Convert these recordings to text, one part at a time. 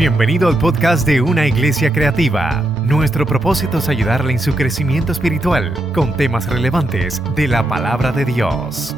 Bienvenido al podcast de Una Iglesia Creativa. Nuestro propósito es ayudarle en su crecimiento espiritual con temas relevantes de la palabra de Dios.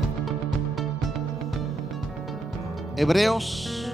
Hebreos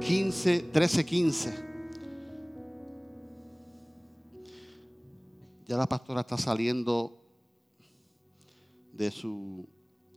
15, 13, 15. Ya la pastora está saliendo de su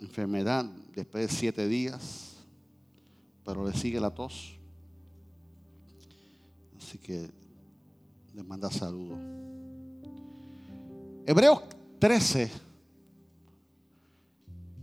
enfermedad después de siete días, pero le sigue la tos. Así que le manda saludos. Hebreos 13,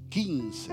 15.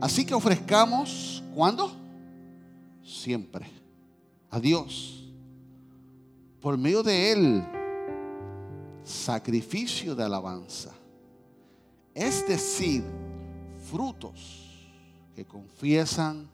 Así que ofrezcamos, ¿cuándo? Siempre. A Dios. Por medio de Él, sacrificio de alabanza. Es decir, frutos que confiesan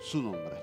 su nombre.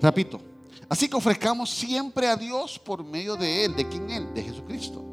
Repito, así que ofrezcamos siempre a Dios por medio de Él. ¿De quién Él? De Jesucristo.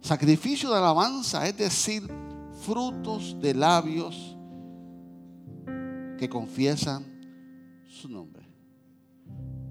Sacrificio de alabanza, es decir, frutos de labios que confiesan su nombre.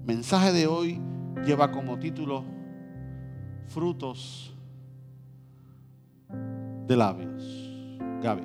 Mensaje de hoy lleva como título Frutos de labios. Gaby.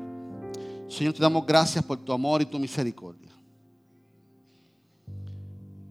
Señor, te damos gracias por tu amor y tu misericordia.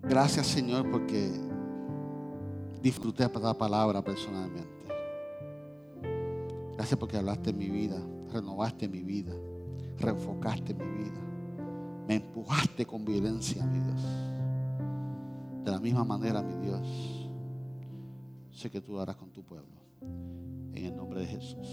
Gracias Señor porque disfruté la palabra personalmente. Gracias porque hablaste en mi vida, renovaste mi vida, reenfocaste mi vida. Me empujaste con violencia, mi Dios. De la misma manera, mi Dios, sé que tú harás con tu pueblo. En el nombre de Jesús.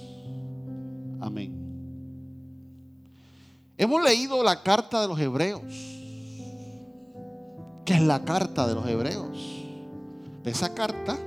Amén. Hemos leído la carta de los hebreos es la carta de los hebreos. Esa carta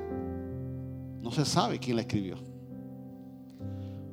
no se sabe quién la escribió.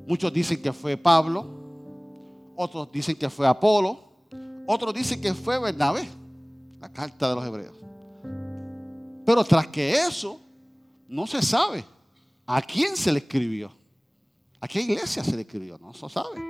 Muchos dicen que fue Pablo, otros dicen que fue Apolo, otros dicen que fue Bernabé, la carta de los hebreos. Pero tras que eso, no se sabe a quién se le escribió, a qué iglesia se le escribió, no se sabe.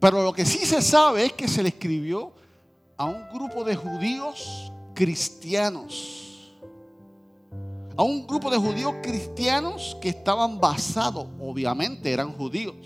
Pero lo que sí se sabe es que se le escribió a un grupo de judíos cristianos. A un grupo de judíos cristianos que estaban basados, obviamente eran judíos.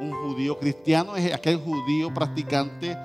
Un judío cristiano es aquel judío practicante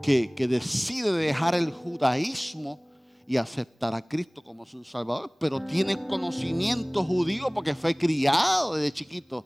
que, que decide dejar el judaísmo y aceptar a Cristo como su Salvador, pero tiene conocimiento judío porque fue criado desde chiquito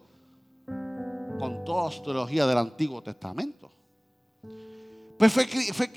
con toda su teología del Antiguo Testamento. Pues fue,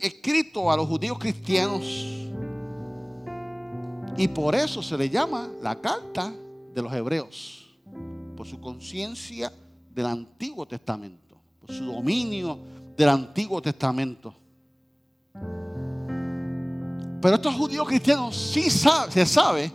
escrito a los judíos cristianos. Y por eso se le llama la carta de los hebreos. Por su conciencia del Antiguo Testamento. Por su dominio del Antiguo Testamento. Pero estos judíos cristianos sí se sabe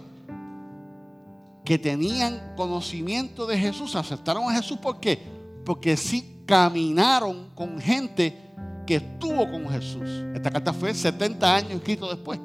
que tenían conocimiento de Jesús, aceptaron a Jesús. ¿Por qué? Porque sí caminaron con gente que estuvo con Jesús. Esta carta fue 70 años escrito después.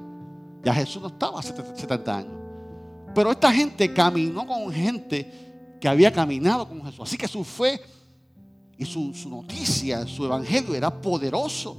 Ya Jesús no estaba hace 70 años. Pero esta gente caminó con gente que había caminado con Jesús. Así que su fe y su, su noticia, su evangelio era poderoso.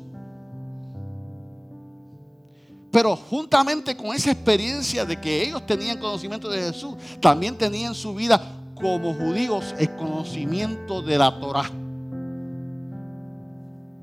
Pero juntamente con esa experiencia de que ellos tenían conocimiento de Jesús, también tenían su vida como judíos el conocimiento de la Torah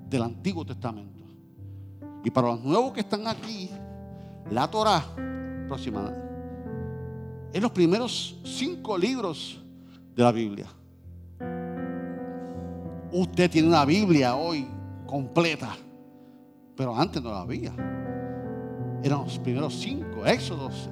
del Antiguo Testamento. Y para los nuevos que están aquí, la Torah, próxima, es los primeros cinco libros de la Biblia. Usted tiene una Biblia hoy completa, pero antes no la había. Eran los primeros cinco, Éxodos,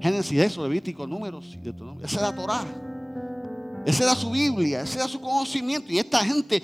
Génesis, Éxodo, Levítico, Números y Deuteronomio. Esa era la Torah. Esa era su Biblia, ese era su conocimiento. Y esta gente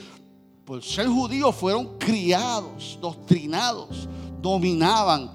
por ser judíos fueron criados, doctrinados, dominaban.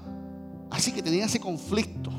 Así que tenían ese conflicto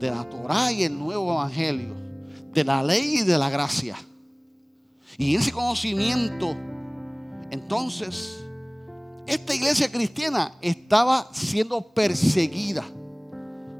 de la Torah y el nuevo evangelio, de la ley y de la gracia. Y ese conocimiento, entonces, esta iglesia cristiana estaba siendo perseguida.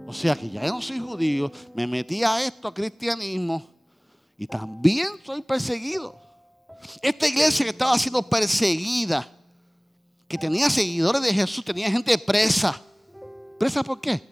O sea que ya no soy judío, me metí a esto, a cristianismo, y también soy perseguido. Esta iglesia que estaba siendo perseguida que tenía seguidores de Jesús, tenía gente presa. ¿Presa por qué?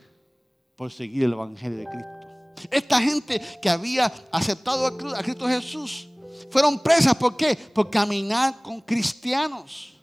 Por seguir el Evangelio de Cristo. Esta gente que había aceptado a Cristo Jesús fueron presas. ¿Por qué? Por caminar con cristianos.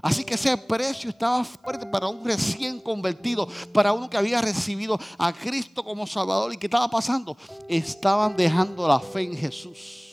Así que ese precio estaba fuerte para un recién convertido, para uno que había recibido a Cristo como Salvador. ¿Y qué estaba pasando? Estaban dejando la fe en Jesús.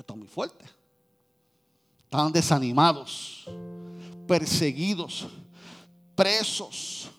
Está muy fuerte. Estaban desanimados, perseguidos, presos.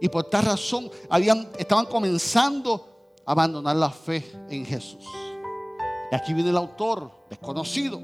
Y por tal razón habían, estaban comenzando a abandonar la fe en Jesús. Y aquí viene el autor, desconocido.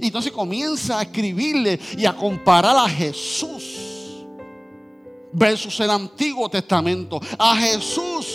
Y entonces comienza a escribirle y a comparar a Jesús versus el Antiguo Testamento. A Jesús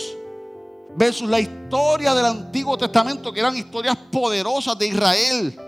versus la historia del Antiguo Testamento, que eran historias poderosas de Israel.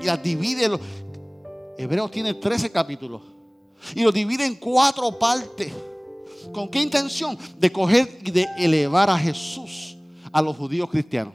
Y las divide. Hebreos tiene 13 capítulos. Y los divide en cuatro partes. ¿Con qué intención? De coger y de elevar a Jesús a los judíos cristianos.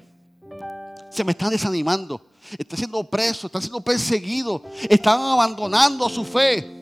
Se me están desanimando. Está siendo preso, está siendo perseguido. Están abandonando su fe.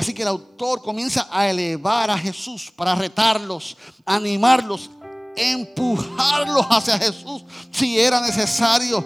Así que el autor comienza a elevar a Jesús para retarlos, animarlos, empujarlos hacia Jesús si era necesario.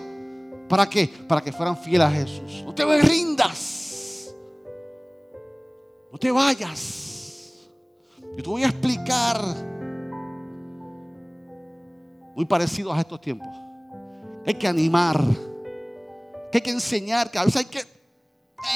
¿Para qué? Para que fueran fieles a Jesús. No te rindas. No te vayas. Yo te voy a explicar muy parecidos a estos tiempos. Hay que animar, hay que enseñar, que a veces hay que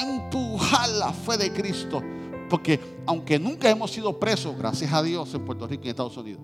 empujar la fe de Cristo. Porque aunque nunca hemos sido presos, gracias a Dios, en Puerto Rico y en Estados Unidos,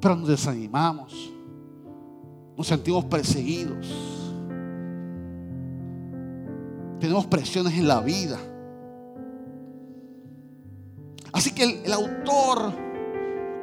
pero nos desanimamos, nos sentimos perseguidos, tenemos presiones en la vida. Así que el, el autor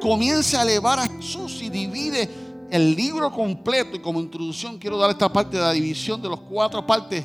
comienza a elevar a Jesús y divide el libro completo. Y como introducción quiero dar esta parte de la división de las cuatro partes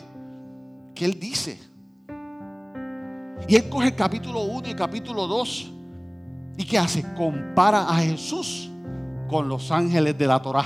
que él dice. Y él coge el capítulo 1 y el capítulo 2. ¿Y qué hace? Compara a Jesús con los ángeles de la Torá.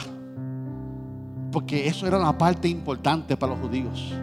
Porque eso era una parte importante para los judíos.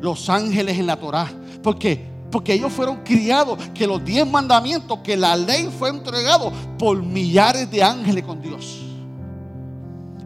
Los ángeles en la Torá. ¿Por qué? Porque ellos fueron criados que los diez mandamientos, que la ley fue entregado por millares de ángeles con Dios.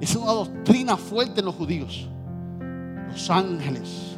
Esa es una doctrina fuerte en los judíos. Los ángeles.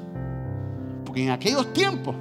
Porque en aquellos tiempos,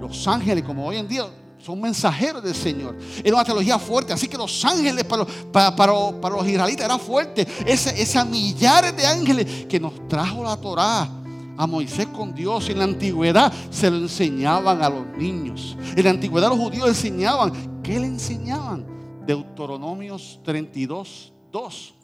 los ángeles, como hoy en día, son mensajeros del Señor. Era una teología fuerte. Así que los ángeles para los, para, los israelitas era fuerte. Esa, millares de ángeles que nos trajo la Torá a Moisés con Dios. En la antigüedad se lo enseñaban a los niños. En la antigüedad los judíos enseñaban. ¿Qué le enseñaban? Deuteronomios 32, 2.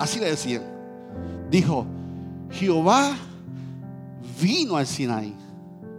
Así le decían. Dijo, Jehová vino al Sinaí,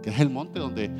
que es el monte donde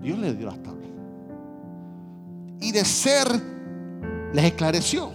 Dios le dio las tablas. Y de ser les esclareció.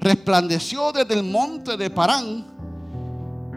Resplandeció desde el monte de Parán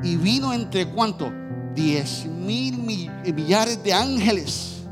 y vino entre cuánto? Diez mil millares de ángeles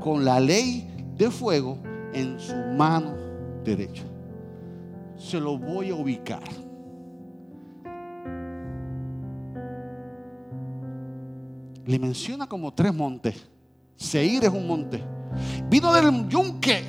con la ley de fuego en su mano derecha. Se lo voy a ubicar. Le menciona como tres montes. Seir es un monte. Vino del yunque.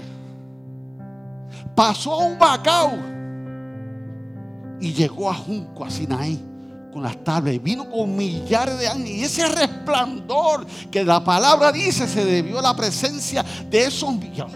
Pasó a un bacao. Y llegó a Junco, a Sinaí con las tablas y vino con millares de años. Y ese resplandor que la palabra dice se debió a la presencia de esos millares.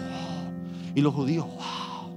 Y los judíos, wow.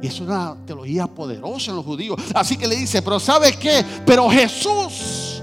Y es una teología poderosa en los judíos. Así que le dice, pero ¿sabes qué? Pero Jesús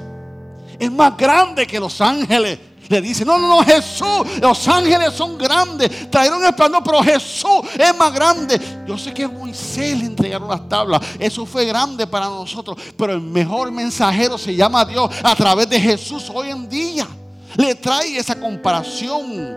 es más grande que los ángeles le dice, no, no, no, Jesús, los ángeles son grandes, trajeron el plano, pero Jesús es más grande. Yo sé que Moisés le entregaron las tablas, eso fue grande para nosotros, pero el mejor mensajero se llama Dios a través de Jesús hoy en día. Le trae esa comparación.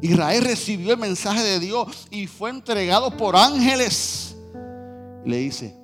Israel recibió el mensaje de Dios y fue entregado por ángeles. Le dice,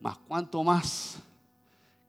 más cuanto más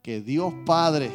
que Dios Padre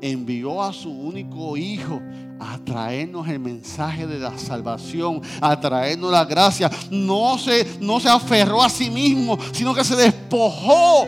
envió a su único hijo a traernos el mensaje de la salvación, a traernos la gracia. No se, no se aferró a sí mismo, sino que se despojó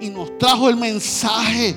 y nos trajo el mensaje.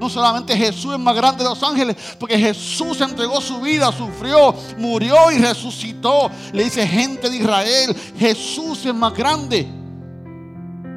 No solamente Jesús es más grande de los ángeles, porque Jesús entregó su vida, sufrió, murió y resucitó. Le dice gente de Israel, Jesús es más grande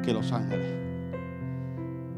que los ángeles.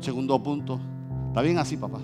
Segundo punto, ¿está bien así, papá?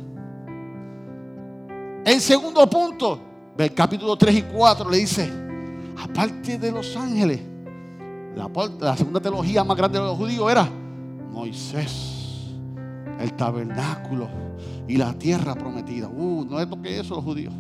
El segundo punto, del capítulo 3 y 4, le dice, aparte de los ángeles, la, segunda teología más grande de los judíos era Moisés, el tabernáculo y la tierra prometida. Uh, no es lo que eso los judíos.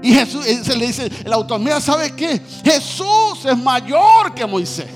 Y Jesús le dice, el autor, mira, ¿sabe qué? Jesús es mayor que Moisés.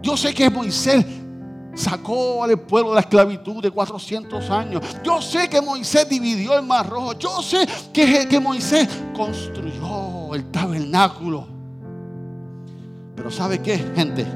Yo sé que Moisés sacó al pueblo de la esclavitud de 400 años. Yo sé que Moisés dividió el mar rojo. Yo sé que, Moisés construyó el tabernáculo. Pero ¿sabe qué, gente?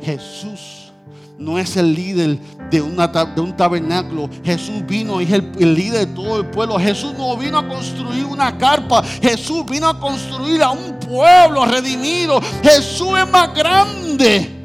Jesús no es el líder de un tabernáculo. Jesús vino y es el, el, líder de todo el pueblo. Jesús no vino a construir una carpa. Jesús vino a construir a un pueblo redimido. Jesús es más grande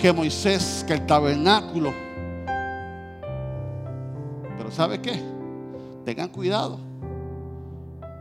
que Moisés, que el tabernáculo. Pero ¿sabe qué? Tengan cuidado.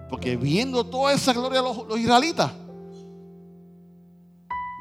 Porque viendo toda esa gloria los, los israelitas,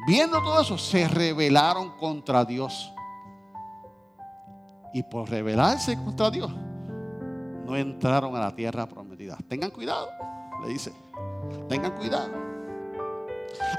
viendo todo eso, se rebelaron contra Dios. Y por rebelarse contra Dios, no entraron a la tierra prometida. Tengan cuidado, le dice. Tengan cuidado.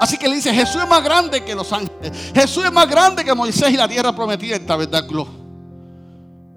Así que le dice, Jesús es más grande que los ángeles. Jesús es más grande que Moisés y la tierra prometida en tabernáculo.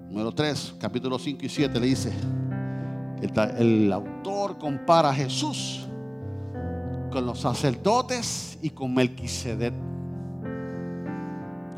Número 3, capítulo 5 y 7 le dice, el, autor compara a Jesús con los sacerdotes y con Melquisedec.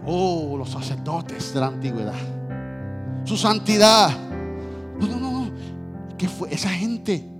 Oh, los sacerdotes de la antigüedad. Su santidad. No, no, no. ¿Qué fue? Esa gente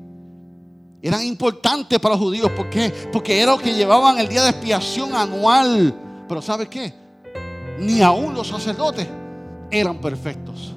eran importantes para los judíos. ¿Por qué? Porque era lo que llevaban el día de expiación anual. Pero ¿sabes qué? Ni aún los sacerdotes eran perfectos.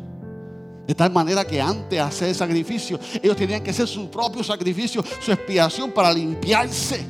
De tal manera que antes de hacer el sacrificio, ellos tenían que hacer su propio sacrificio, su expiación para limpiarse.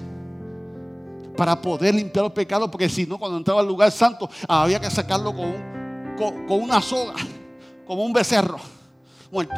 Para poder limpiar los pecados. Porque si no, cuando entraba al lugar santo, había que sacarlo con, con, con una soga, como un becerro muerto.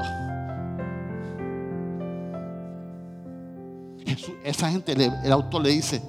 Esa gente, el autor le dice,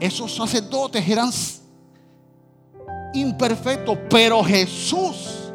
esos sacerdotes eran imperfectos, pero Jesús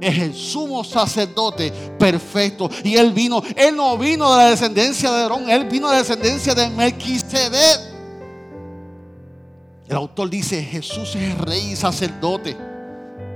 es el sumo sacerdote perfecto. Y él vino, él no vino de la descendencia de Aarón, él vino de la descendencia de Melquisedec. El autor dice, Jesús es rey y sacerdote.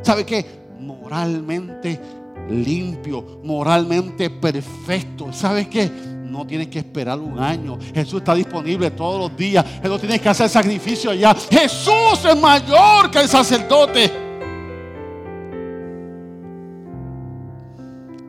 ¿Sabe qué? Moralmente limpio, moralmente perfecto. ¿Sabe qué? No tienes que esperar un año. Jesús está disponible todos los días. No tienes que hacer sacrificio allá. Jesús es mayor que el sacerdote.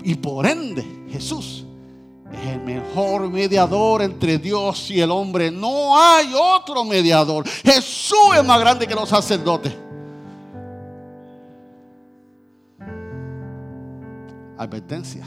Y por ende, Jesús es el mejor mediador entre Dios y el hombre. No hay otro mediador. Jesús es más grande que los sacerdotes. Advertencia.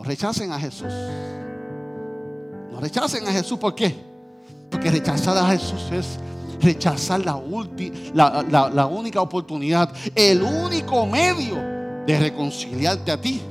No rechacen a Jesús. No rechacen a Jesús. ¿Por qué? Porque rechazar a Jesús es rechazar la, la, la única oportunidad, el único medio de reconciliarte a ti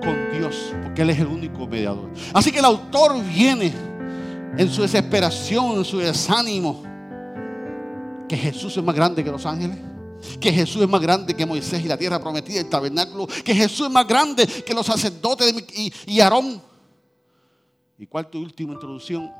con Dios. Porque Él es el único mediador. Así que el autor viene en su desesperación, en su desánimo. Que Jesús es más grande que los ángeles que Jesús es más grande que Moisés y la tierra prometida, el tabernáculo, que Jesús es más grande que los sacerdotes y, y Aarón. Y cuarto y última introducción,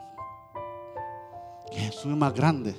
que Jesús es más grande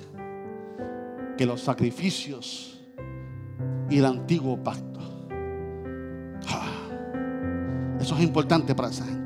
que los sacrificios y el antiguo pacto. Ah, eso es importante para esa gente.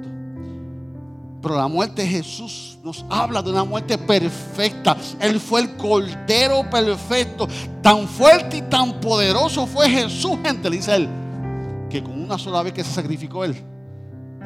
Pero la muerte de Jesús nos habla de una muerte perfecta. Él fue el cordero perfecto. Tan fuerte y tan poderoso fue Jesús, gente, dice él, que con una sola vez que se sacrificó él,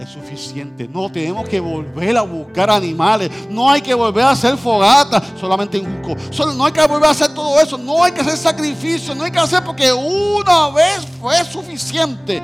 es suficiente. No tenemos que volver a buscar animales. No hay que volver a hacer fogata solamente en Juco. No hay que volver a hacer todo eso. No hay que hacer sacrificio. No hay que hacer porque una vez fue suficiente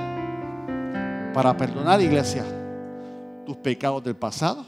para perdonar, iglesia, tus pecados del pasado,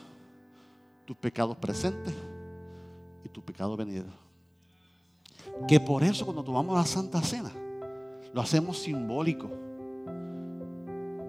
tus pecados presentes y tus pecados venideros. Que por eso cuando tomamos la Santa Cena, lo hacemos simbólico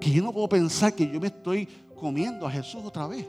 que yo no puedo pensar que yo me estoy comiendo a Jesús otra vez.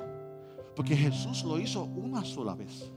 Porque Jesús lo hizo una sola vez.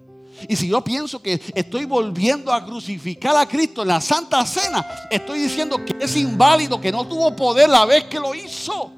Y si yo pienso que estoy volviendo a crucificar a Cristo en la Santa Cena, estoy diciendo que es inválido, que no tuvo poder la vez que lo hizo.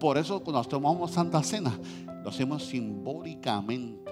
Por eso cuando tomamos Santa Cena, lo hacemos simbólicamente.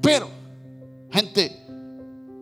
Pero, gente,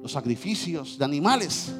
los sacrificios de animales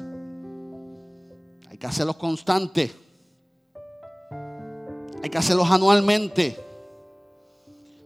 hay que hacerlos constantes. Hay que hacerlos anualmente.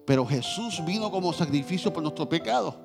Pero Jesús vino como sacrificio por nuestro pecado.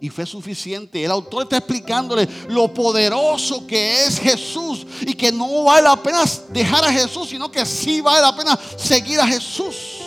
Y fue suficiente. El autor está explicándole lo poderoso que es Jesús. Y que no vale la pena dejar a Jesús, sino que sí vale la pena seguir a Jesús.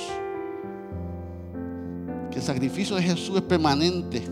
Que el sacrificio de Jesús es permanente.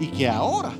Y que ahora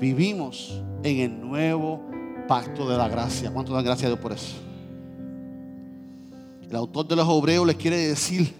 vivimos en el nuevo pacto de la gracia. ¿Cuánto da gracia a Dios por eso? El autor de los Hebreos les quiere decir,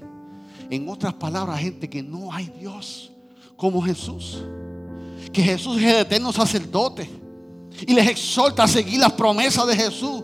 en otras palabras, gente, que no hay Dios como Jesús. Que Jesús es el eterno sacerdote. Y les exhorta a seguir las promesas de Jesús.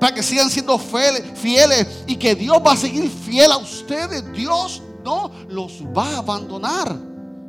Para que sigan siendo fieles, y que Dios va a seguir fiel a ustedes. Dios no los va a abandonar.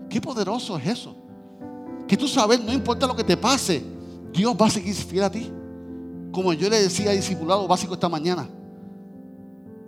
Qué poderoso es eso. Que tú sabes, no importa lo que te pase, Dios va a seguir fiel a ti. Como yo le decía a discipulado básico esta mañana.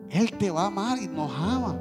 Él te va a amar y nos ama.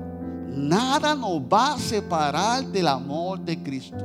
Nada nos va a separar del amor de Cristo.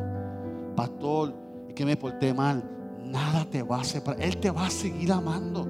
Pastor, que me porté mal. Nada te va a separar. Él te va a seguir amando.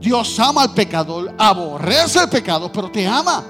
Dios ama al pecador, aborrece el pecado, pero te ama.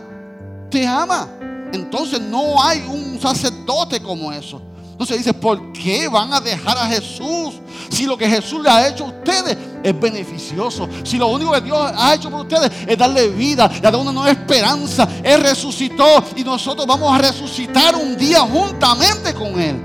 Te ama. Entonces no hay un sacerdote como eso. Entonces dice, ¿por qué van a dejar a Jesús? Si lo que Jesús le ha hecho a ustedes es beneficioso. Si lo único que Dios ha hecho por ustedes es darle vida, le una nueva esperanza. Él resucitó y nosotros vamos a resucitar un día juntamente con Él.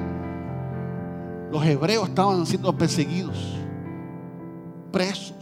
Los hebreos estaban siendo perseguidos, presos.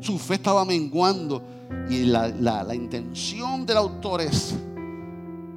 Su fe estaba menguando. Y la, la intención del autor es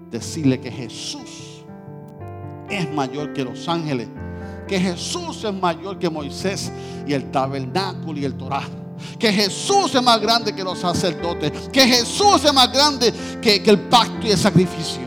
decirle que Jesús es mayor que los ángeles, que Jesús es mayor que Moisés y el tabernáculo y el Torah. Que Jesús es más grande que los sacerdotes. Que Jesús es más grande que, que el pacto y el sacrificio.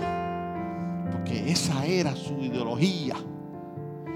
Porque esa era su ideología.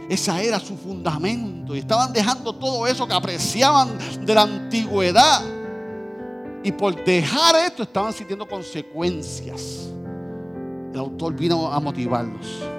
Esa era su fundamento. Y estaban dejando todo eso que apreciaban de la antigüedad. Y por dejar esto estaban sintiendo consecuencias. El autor vino a motivarlos.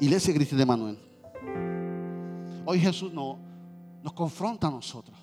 Iglesia Cristo de Manuel. Hoy Jesús no, nos confronta a nosotros.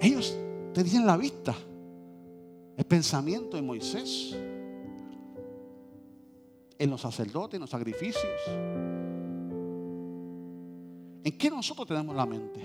Ellos tenían la vista, el pensamiento de Moisés, en los sacerdotes, en los sacrificios. ¿En qué nosotros tenemos la mente?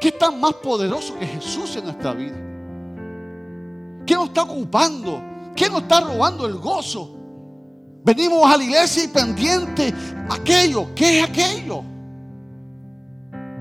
¿Qué es tan más poderoso que Jesús en nuestra vida? ¿Qué nos está ocupando? ¿Qué nos está robando el gozo? Venimos a la iglesia y pendiente aquello. ¿Qué es aquello?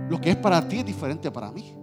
Lo que es para ti es diferente para mí.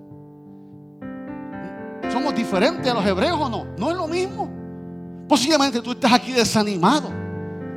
¿Somos diferentes a los hebreos o no? No es lo mismo. Posiblemente tú estás aquí desanimado.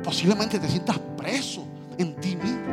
Posiblemente te sientas preso en ti mismo.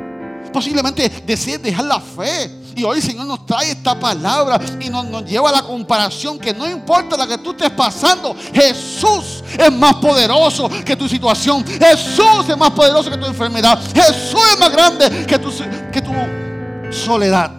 Posiblemente decides dejar la fe y hoy el Señor nos trae esta palabra y nos, nos lleva a la comparación que no importa la que tú estés pasando, Jesús es más poderoso que tu situación. Jesús es más poderoso que tu enfermedad. Jesús es más grande que tu, soledad.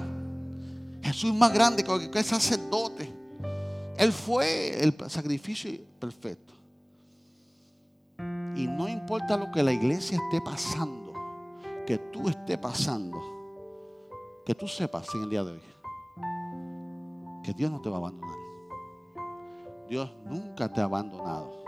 Jesús es más grande que el sacerdote. Él fue el sacrificio perfecto. Y no importa lo que la iglesia esté pasando, que tú estés pasando que tú sepas en el día de hoy que Dios no te va a abandonar. Dios nunca te ha abandonado.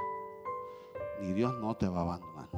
Ni Dios no te va a abandonar.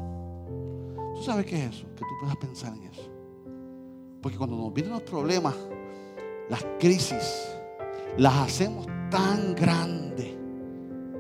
¿Tú sabes qué es eso? Que tú puedas pensar en eso. Porque cuando nos vienen los problemas, las crisis, las hacemos tan grandes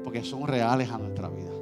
porque son reales a nuestra vida.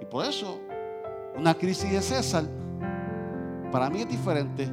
Y por eso, una crisis de César para mí es diferente.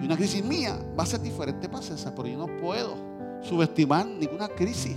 Y una crisis mía va a ser diferente para César, pero yo no puedo subestimar ninguna crisis.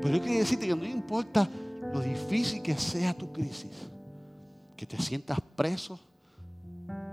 Pero yo quiero decirte que no importa lo difícil que sea tu crisis, que te sientas preso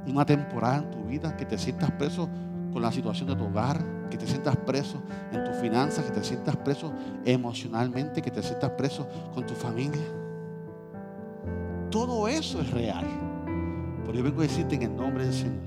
una temporada en tu vida, que te sientas preso con la situación de tu hogar, que te sientas preso en tus finanzas, que te sientas preso emocionalmente, que te sientas preso con tu familia. Todo eso es real. Pero yo vengo a decirte en el nombre del Señor,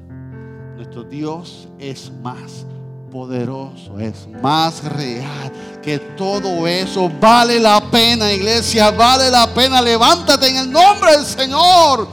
nuestro Dios es más poderoso, es más real que todo eso. Vale la pena, iglesia, vale la pena. Levántate en el nombre del Señor.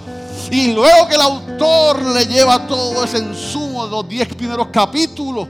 Y luego que el autor le lleva todo ese insumo de los diez primeros capítulos,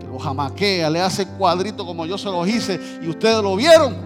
que lo jamaquea, le hace cuadrito como yo se los hice y ustedes lo vieron.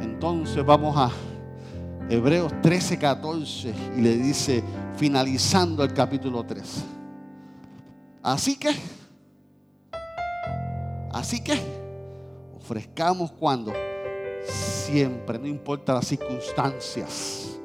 Entonces vamos a Hebreos 13, 14 y le dice, finalizando el capítulo 3. Así que, así que, ofrezcamos cuando siempre, no importa las circunstancias,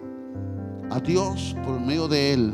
a Dios por medio de Él,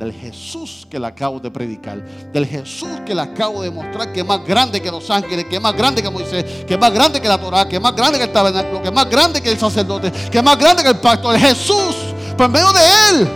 del Jesús que le acabo de predicar, del Jesús que le acabo de mostrar que es más grande que los ángeles, que es más grande que Moisés, que es más grande que la Torah, que es más grande que el tabernáculo, que es más grande que el sacerdote, que es más grande que el pacto, el Jesús, por medio de Él.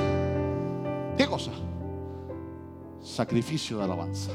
¿Qué cosa? Sacrificio de alabanza.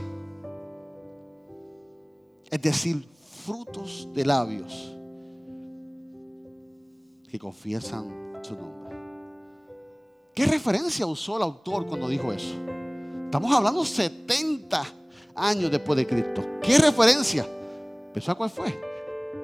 Es decir, frutos de labios que confiesan su nombre. ¿Qué referencia usó el autor cuando dijo eso? Estamos hablando 70 años después de Cristo. ¿Qué referencia? ¿Pensó cuál fue?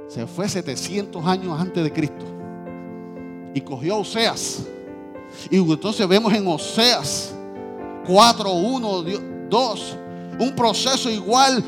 Se fue 700 años antes de Cristo. Y cogió a Oseas. Y entonces vemos en Oseas 4, 1, 2, un proceso igual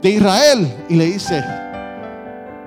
de Israel. Y le dice,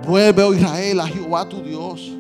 vuelve, oh Israel, a Jehová tu Dios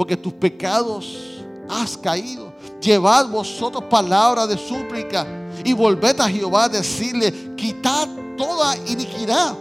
porque tus pecados has caído. Llevad vosotros palabras de súplica y volved a Jehová a decirle, quitad toda iniquidad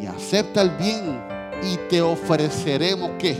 y acepta el bien y te ofreceremos qué?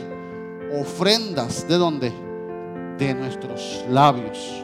Ofrendas de dónde? De nuestros labios.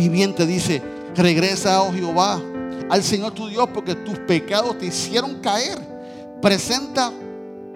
Viviente dice, regresa, oh Jehová, al Señor tu Dios, porque tus pecados te hicieron caer. Presenta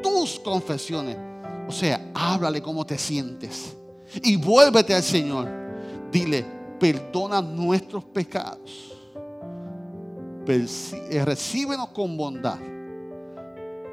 tus confesiones o sea, háblale cómo te sientes. Y vuélvete al Señor. Dile, perdona nuestros pecados. Eh, recíbenos con bondad.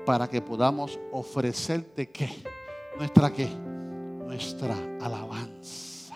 Para que podamos ofrecerte qué? Nuestra qué? Nuestra alabanza.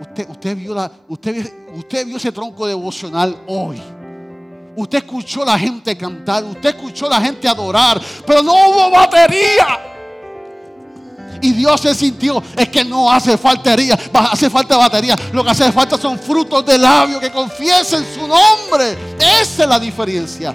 Usted, usted, vio la, usted, usted vio ese tronco devocional hoy. Usted escuchó a la gente cantar, usted escuchó a la gente adorar, pero no hubo batería. Y Dios se sintió, es que no hace faltería, hace falta batería. Lo que hace falta son frutos de labio que confiesen su nombre. Esa es la diferencia.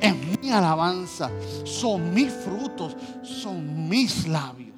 Es mi alabanza, son mis frutos, son mis labios.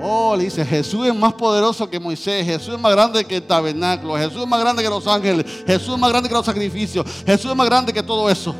Oh, le dice, Jesús es más poderoso que Moisés, Jesús es más grande que el tabernáculo, Jesús es más grande que los ángeles, Jesús es más grande que los sacrificios, Jesús es más grande que todo eso.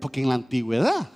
Porque en la antigüedad,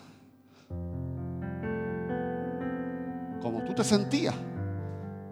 como tú te sentías,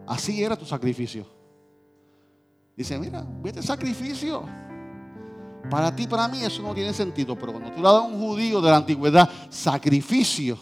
así era tu sacrificio. Dice, mira, vete sacrificio. Para ti, para mí, eso no tiene sentido. Pero cuando tú le das a un judío de la antigüedad sacrificio,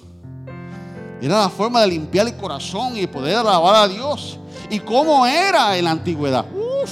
era la forma de limpiar el corazón y poder alabar a Dios. ¿Y cómo era en la antigüedad? Uf,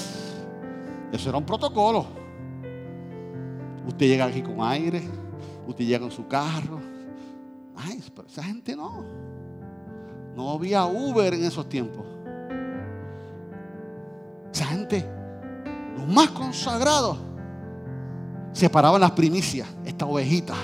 eso era un protocolo. Usted llega aquí con aire, Usted llega en su carro. Ay, pero esa gente no. No había Uber en esos tiempos. Esa gente, los más consagrados, separaban las primicias, esta ovejita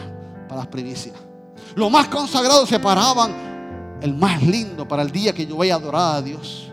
para las primicias. Los más consagrados separaban el más lindo para el día que yo vaya a adorar a Dios.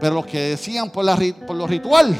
Pero los que decían por, la, por lo ritual,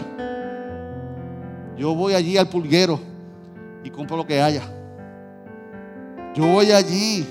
yo voy allí al pulguero y compro lo que haya. Yo voy allí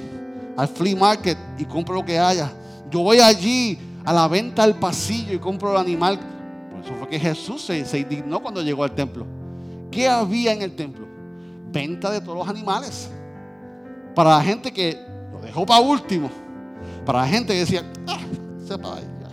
al flea market y compro lo que haya. Yo voy allí a la venta al pasillo y compro el animal. Por eso fue que Jesús se, se indignó cuando llegó al templo. ¿Qué había en el templo? Venta de todos los animales. Para la gente que lo dejó para último. Para la gente que decía, ah, sepa ahí. ah,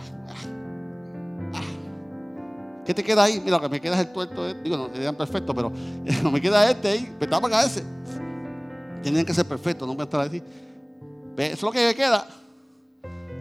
ah". ¿Qué te queda ahí? Mira, lo que me queda es el tuerto. de- Digo, no, eran perfectos, pero no me queda este ahí. Vete para acá ese. Tienen que ser perfectos, no pueden estar así. Eso es lo que me queda.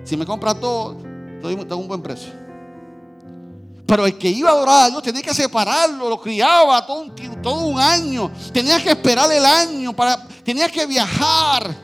Si me compras todo, te te doy un buen precio. Pero el que iba a adorar a Dios tenía que separarlo, lo criaba todo un, todo un año. Tenía que esperar el año, para, tenía que viajar.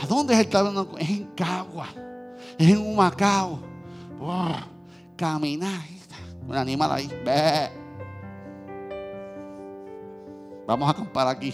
¿A dónde es el tabernáculo? Es en Cagua, es en Humacao. Wow, Caminar, ahí un animal ahí. Vamos a acampar aquí.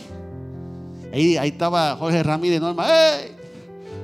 Ahí, ahí estaba Jorge Ramírez Norma. ¡Ey!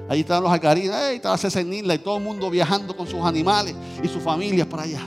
Ahí estaban los alcarinos. ¡Ey! Estaba César Nila y todo el mundo viajando con sus animales y sus familias para allá.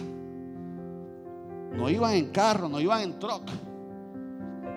No iban en carro, no iban en truck.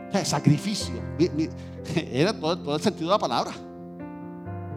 O sea, sacrificio. Era todo, el sentido de la palabra.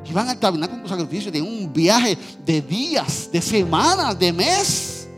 Iban al tabernáculo con sacrificio. Tenían un viaje de días, de semanas, de mes.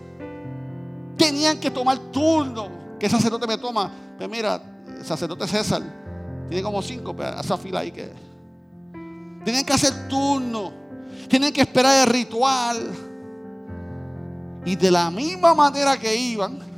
Tenían que tomar turno. ¿Qué sacerdote me toma? Pues mira, sacerdote César tiene como cinco, pero esa fila ahí que. Tenían que hacer turno. Tienen que esperar el ritual. Y de la misma manera que iban,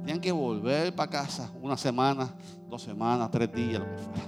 tenían que volver para casa una semana, dos semanas, tres días, lo que fuera.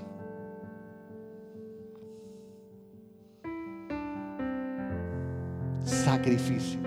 Sacrificio.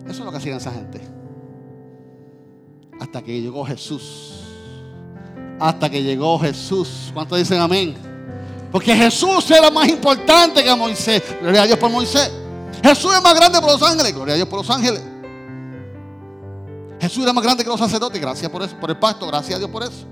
Eso es lo que hacían esa gente. Hasta que llegó Jesús. Hasta que llegó Jesús. ¿Cuántos dicen amén? Porque Jesús era más importante que Moisés. Gloria a Dios por Moisés. Jesús es más grande por los ángeles. Gloria a Dios por los ángeles. Jesús era más grande que los sacerdotes. Gracias por eso, por el pacto. Gracias a Dios por eso.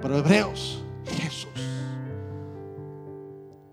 Pero Hebreos, Jesús.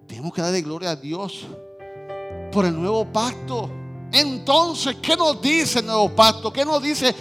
Tenemos que darle gloria a Dios por el nuevo pacto. Entonces, ¿qué nos dice el nuevo pacto? ¿Qué nos dice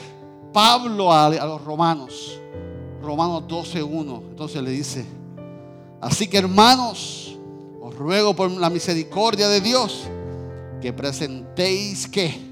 Pablo a, a los romanos? Romanos 12.1. Entonces le dice, así que hermanos, os ruego por la misericordia de Dios que presentéis que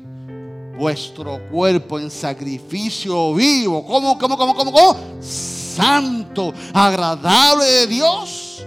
vuestro cuerpo en sacrificio vivo. ¿Cómo, cómo, cómo, cómo, cómo? Santo, agradable de Dios,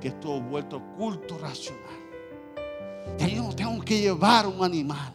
que esto es vuestro culto racional. Ya yo no tengo que llevar un animal.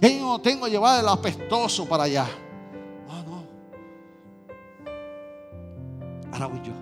Ya yo no tengo que llevar el apestoso para allá. No, no. Ahora voy yo.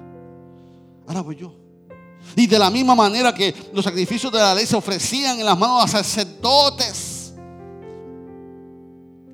Ahora voy yo. Y de la misma manera que los sacrificios de la ley se ofrecían en las manos de sacerdotes,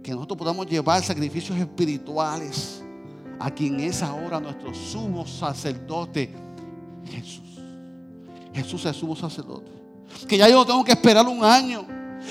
que nosotros podamos llevar sacrificios espirituales a quien es ahora nuestro sumo sacerdote, Jesús. Jesús es sumo sacerdote. Que ya yo no tengo que esperar un año.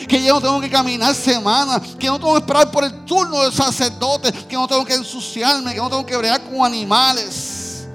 Que ya no tengo que caminar semanas. Que no tengo que esperar por el turno del sacerdote. Que no tengo que ensuciarme. Que no tengo que bregar con animales.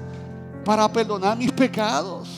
Para perdonar mis pecados.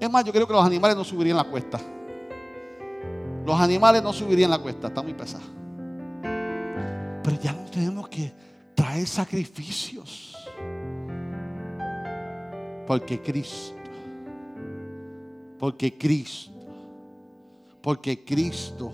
Es más, yo creo que los animales no subirían la cuesta. Los animales no subirían la cuesta. Está muy pesada. Pero ya no tenemos que traer sacrificios. Porque Cristo porque Cristo, porque Cristo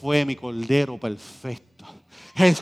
fue mi cordero perfecto.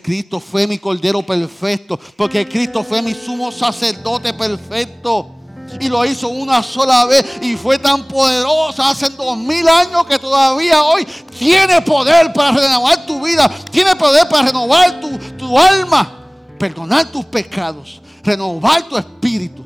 Cristo fue mi cordero perfecto. Porque Cristo fue mi sumo sacerdote perfecto. Y lo hizo una sola vez. Y fue tan poderosa hace dos mil años que todavía hoy tiene poder para renovar tu vida. Tiene poder para renovar tu, tu alma. Perdonar tus pecados. Renovar tu espíritu.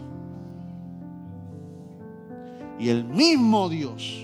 Y el mismo Dios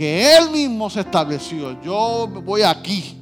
que Él mismo se estableció, yo voy aquí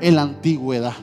en la antigüedad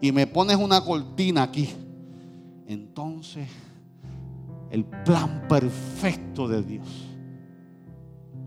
y me pones una cortina aquí. Entonces, el plan perfecto de Dios.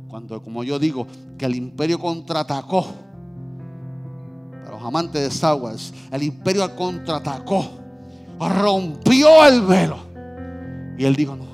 Cuando, como yo digo, que el imperio contraatacó. Para los amantes de Star el imperio contraatacó. Rompió el velo. Y él dijo, no,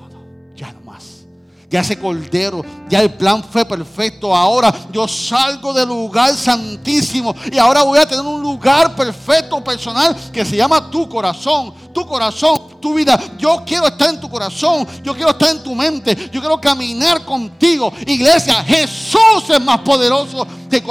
ya ese cordero, ya el plan fue perfecto. Ahora yo salgo del lugar santísimo y ahora voy a tener un lugar perfecto personal que se llama tu corazón. Tu corazón, tu vida. Yo quiero estar en tu corazón. Yo quiero estar en tu mente. Yo quiero caminar contigo. Iglesia, Jesús es más poderoso que,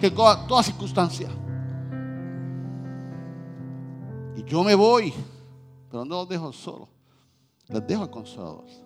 que toda circunstancia. Y yo me voy, pero no los dejo solos. Les dejo al consolador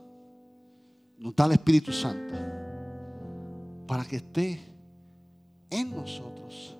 nos da el Espíritu Santo para que esté en nosotros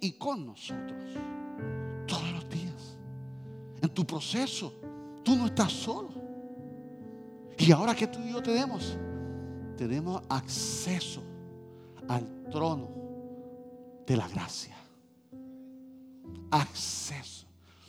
y con nosotros todos los días. En tu proceso, tú no estás solo. Y ahora que tú y yo tenemos, tenemos acceso al trono de la gracia. Acceso.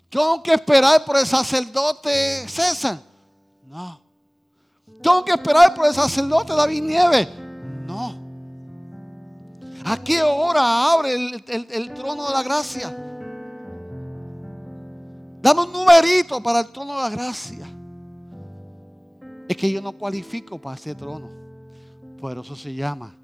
Tengo que esperar por el sacerdote César. No. Tengo que esperar por el sacerdote David Nieves. No. ¿A qué hora abre el, trono de la gracia? Dame un numerito para el trono de la gracia. Es que yo no cualifico para ese trono. Por eso se llama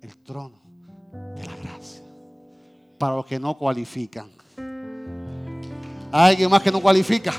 el trono de la gracia. Para los que no cualifican. Hay alguien más que no cualifica.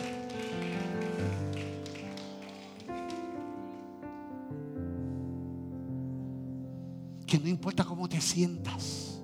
Que no importa cómo te sientas,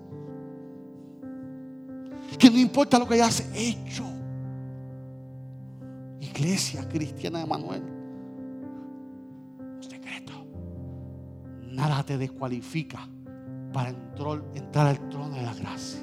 que no importa lo que hayas hecho. Iglesia Cristiana de Manuel, secreto, nada te descualifica para entrar, al trono de la gracia.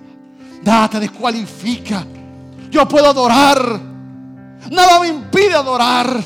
Nada te descualifica. Yo puedo adorar. Nada me impide adorar.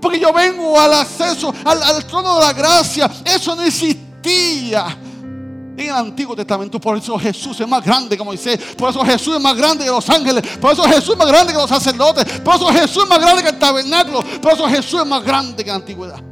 Porque yo vengo al acceso al, al trono de la gracia. Eso no existe en el Antiguo Testamento. Por eso Jesús es más grande que Moisés. Por eso Jesús es más grande que los ángeles. Por eso Jesús es más grande que los sacerdotes. Por eso Jesús es más grande que el tabernáculo. Por eso Jesús es más grande que la antigüedad.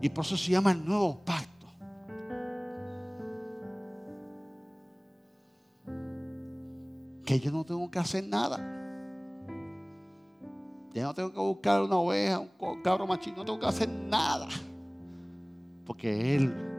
Y por eso se llama el nuevo pacto. Que yo no tengo que hacer nada. Ya no tengo que buscar una oveja, un cabro machito. No tengo que hacer nada. Porque Él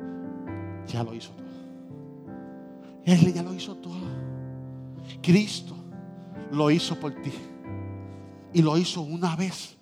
ya lo hizo todo. Él ya lo hizo todo. Cristo lo hizo por ti. Y lo hizo una vez.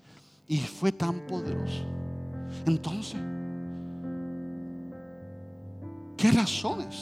Y fue tan poderoso. Entonces, ¿qué razones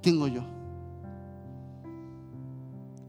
tengo yo?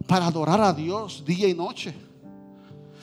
Para adorar a Dios día y noche.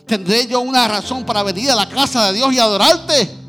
¿Tendré yo una razón para venir a la casa de Dios y adorarte?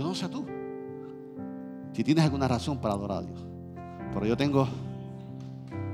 Yo no sé tú. Si tienes alguna razón para adorar a Dios. Pero yo tengo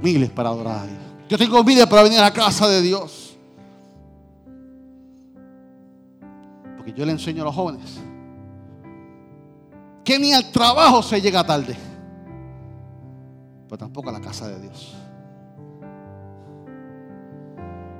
miles para adorar a Dios. Yo tengo miles para venir a la casa de Dios. Porque yo le enseño a los jóvenes que ni al trabajo se llega tarde. Pero tampoco a la casa de Dios.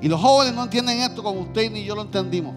Y los jóvenes no entienden esto como usted ni yo lo entendimos.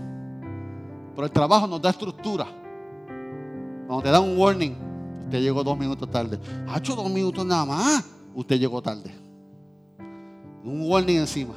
Pero el trabajo nos da estructura. Cuando te dan un warning, usted llegó dos minutos tarde. Ha hecho dos minutos nada más. Usted llegó tarde. Un warning encima.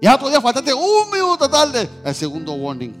Y al otro día faltaste un minuto tarde. El segundo warning.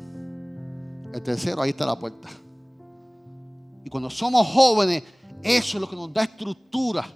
El tercero, ahí está la puerta. Y cuando somos jóvenes, eso es lo que nos da estructura.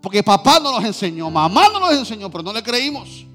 Porque papá no nos enseñó, mamá no nos enseñó, pero no le creímos.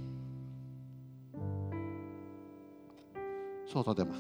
Eso es otro tema.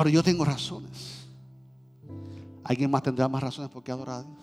Pero yo tengo razones. ¿Alguien más tendrá más razones por qué adorar a Dios?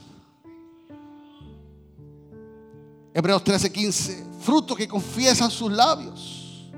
Hebreos 13, 15. Fruto que confiesan sus labios.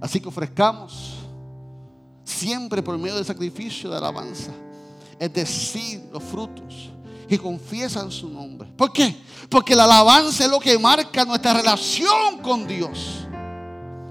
Así que ofrezcamos siempre por medio del sacrificio de alabanza. Es decir, los frutos que confiesan su nombre. ¿Por qué? Porque la alabanza es lo que marca nuestra relación con Dios.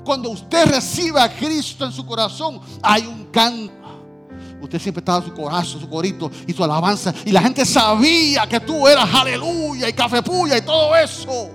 Cuando usted recibe a Cristo en su corazón, hay un canto. Usted siempre estaba en su corazón, su corito y su alabanza. Y la gente sabía que tú eras aleluya y café puya y todo eso.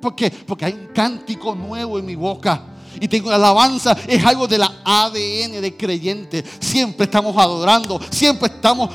¿Por qué? Porque hay un cántico nuevo en mi boca. Y tengo la alabanza, es algo de la ADN de creyente. Siempre estamos adorando, siempre estamos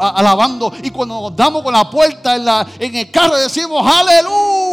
alabando. Y cuando nos damos con la puerta en, en el carro decimos aleluya.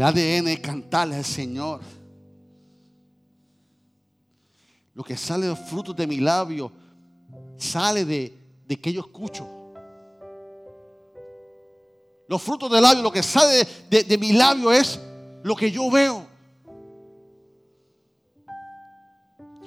El ADN es cantarle al Señor. Lo que sale de los frutos de mi labio sale de, de que yo escucho. Los frutos del labio, lo que sale de, de mi labio es lo que yo veo.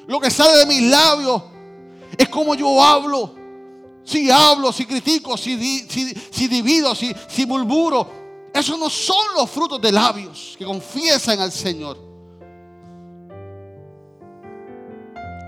Lo que sale de mis labios es como yo hablo. Si hablo, si critico, si, si, divido, si, si murmuro. Esos no son los frutos de labios que confiesan al Señor.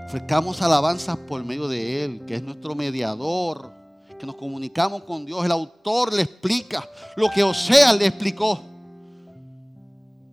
Ofrezcamos alabanzas por medio de Él, que es nuestro mediador, que nos comunicamos con Dios. El autor le explica lo que Osea le explicó.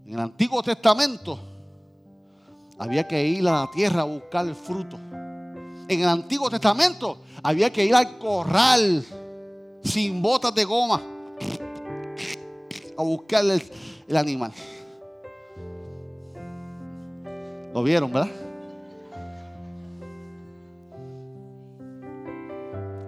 En el Antiguo Testamento había que ir a la tierra a buscar el fruto. En el Antiguo Testamento había que ir al corral sin botas de goma a buscar el, animal. ¿Lo vieron, verdad?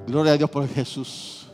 Gloria a Dios por Jesús.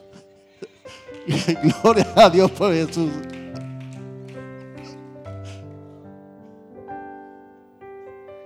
Gloria a Dios por Jesús.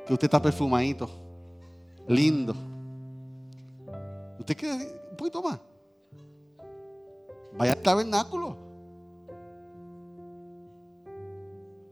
que usted está perfumadito, lindo. ¿Usted quiere un poquito más? Vaya al tabernáculo.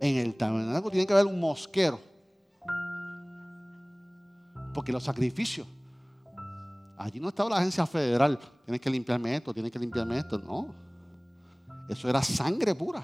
En el tabernáculo tiene que haber un mosquero. Porque los sacrificios, allí no estaba la agencia federal. Tienes que limpiarme esto, tienes que limpiarme esto. No. Eso era sangre pura.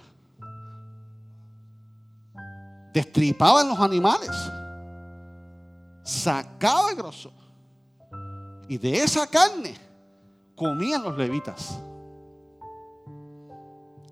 Destripaban los animales sacaba el grosor. Y de esa carne comían los levitas.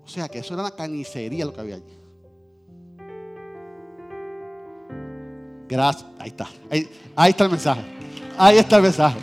O sea que eso era una carnicería lo que había allí. Gracias. Ahí está. Ahí, está el mensaje. Ahí está el mensaje.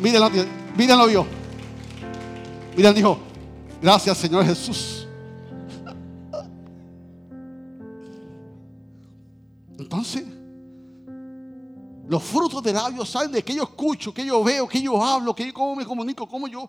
Mírenlo, mírenlo vio. Miren, dijo, gracias Señor Jesús. Entonces, los frutos de labios salen de que yo escucho, que yo veo, que yo hablo, que yo cómo me comunico, cómo yo.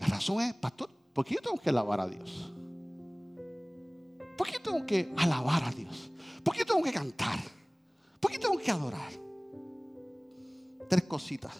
La razón es, pastor, ¿por qué yo tengo que alabar a Dios? ¿Por qué tengo que alabar a Dios? ¿Por qué tengo que cantar? ¿Por qué tengo que adorar? Tres cositas.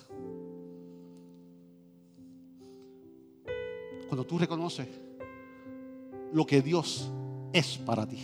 Cuando tú reconoces lo que Dios es para ti.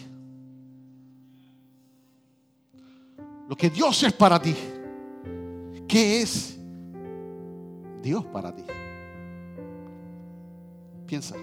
lo que Dios es para ti. ¿Qué es Dios para ti? Piensa,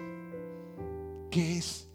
¿qué es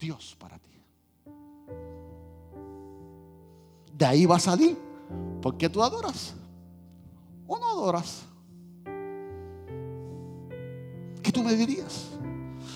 Dios para ti? De ahí va a salir. ¿Por qué tú adoras? ¿O no adoras? ¿Qué tú me dirías?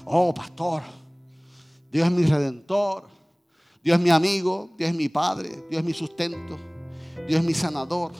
Oh, pastor, Dios es mi redentor, Dios es mi amigo, Dios es mi padre, Dios es mi sustento. Dios es mi sanador.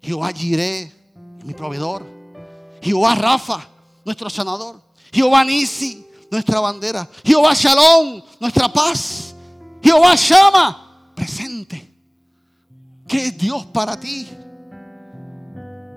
Jehová Jireh, mi proveedor. Jehová Rafa, nuestro sanador. Jehová Nisi, nuestra bandera. Jehová Shalom, nuestra paz. Jehová Shama, presente. ¿Qué es Dios para ti?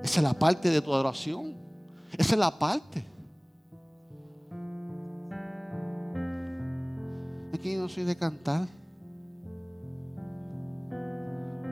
Esa es la parte de tu adoración. Esa es la parte. Aquí no soy de cantar.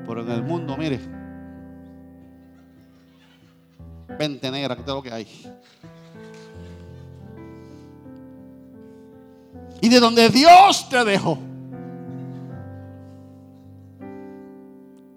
Pero en el mundo, mire, vente negra, que es lo que hay. Y de donde Dios te dejó.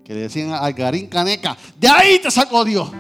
Que le decían al Garín Caneca, de ahí te sacó Dios.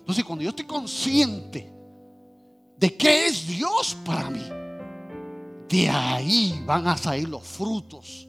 Entonces, cuando yo estoy consciente de qué es Dios para mí, de ahí van a salir los frutos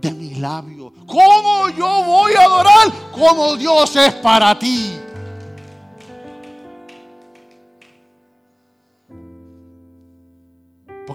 de mi labio. ¿Cómo yo voy a adorar? Como Dios es para ti.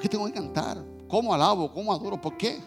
Qué tengo que cantar? ¿Cómo alabo? ¿Cómo adoro? ¿Por qué?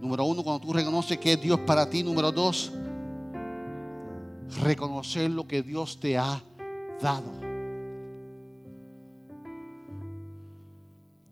Número uno, cuando tú reconoces que es Dios para ti. Número dos, reconocer lo que Dios te ha dado.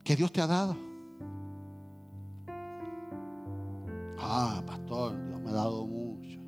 que Dios te ha dado. Ah, pastor, Dios me ha dado mucho.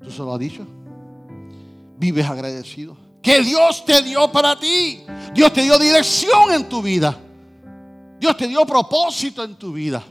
¿Tú se lo has dicho? vives agradecido? Que Dios te dio para ti. Dios te dio dirección en tu vida. Dios te dio propósito en tu vida.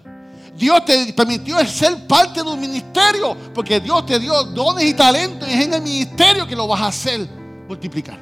Dios te permitió ser parte de un ministerio. Porque Dios te dio dones y talentos. Y es en el ministerio que lo vas a hacer multiplicar.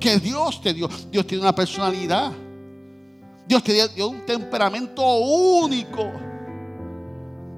Que Dios te dio. Dios tiene una personalidad. Dios te dio un temperamento único.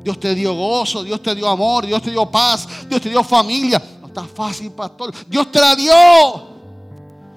Dios te dio gozo, Dios te dio amor, Dios te dio paz, Dios te dio familia. No está fácil, pastor. Dios te la dio.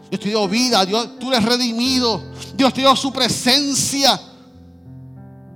Dios te dio vida, Dios, tú eres redimido. Dios te dio su presencia.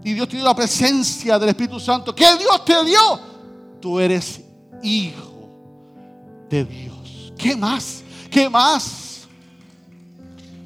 Y Dios te dio la presencia del Espíritu Santo. ¿Qué Dios te dio? Tú eres hijo de Dios. ¿Qué más? ¿Qué más?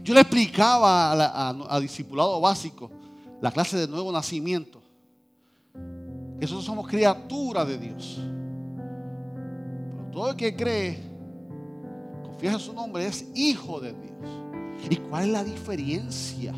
Yo le explicaba a, a discipulado básico la clase de nuevo nacimiento. Nosotros somos criaturas de Dios. Pero todo el que cree, su nombre, es hijo de Dios. ¿Y cuál es la diferencia?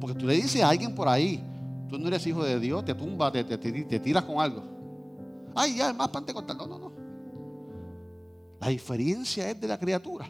Porque tú le dices a alguien por ahí, tú no eres hijo de Dios, te tumba, te, te, tiras con algo. Ay, ya, es más contar. No, no, no. La diferencia es de la criatura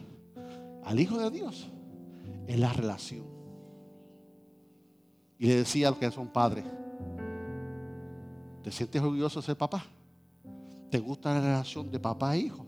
al hijo de Dios. Es la relación. Y le decía a los que son padres, ¿Te sientes orgulloso de ser papá? ¿Te gusta la relación de papá e hijo?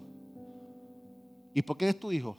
¿Y por qué eres tu hijo?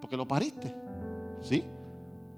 Porque lo pariste. ¿Sí?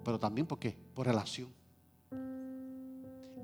Pero también porque por relación.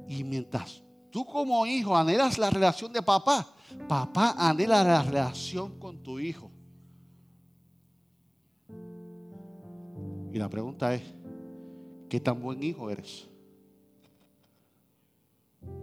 Y mientras tú como hijo anhelas la relación de papá, papá anhela la relación con tu hijo. Y la pregunta es, ¿qué tan buen hijo eres?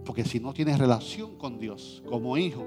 Porque si no tienes relación con Dios como hijo,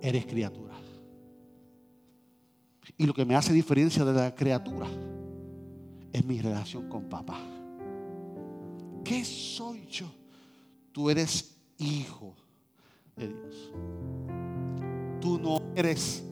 eres criatura. Y lo que me hace diferencia de la criatura es mi relación con papá. ¿Qué soy yo? Tú eres hijo de Dios. Tú no eres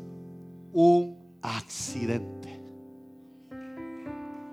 un accidente.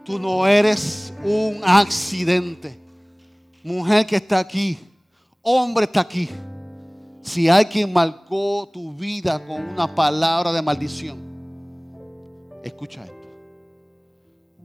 Tú no eres un accidente. Mujer que está aquí, hombre está aquí. Si alguien marcó tu vida con una palabra de maldición, escucha esto.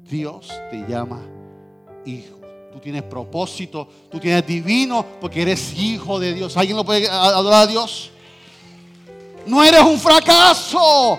Dios te llama hijo. Tú tienes propósito, tú tienes divino porque eres hijo de Dios. ¿Alguien lo puede adorar a Dios? No eres un fracaso.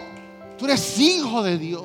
Tú eres hijo de Dios.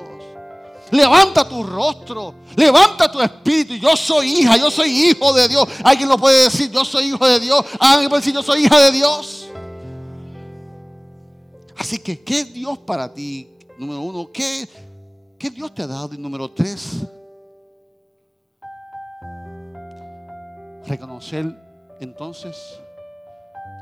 Levanta tu rostro, levanta tu espíritu. Yo soy hija, yo soy hijo de Dios. Alguien lo puede decir, yo soy hijo de Dios. Alguien puede decir, yo soy hija de Dios. Así que, ¿qué es Dios para ti? Número uno, ¿qué, qué Dios te ha dado? Y número tres, reconocer entonces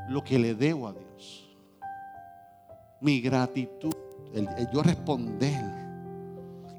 lo que le debo a Dios. Mi gratitud, yo responder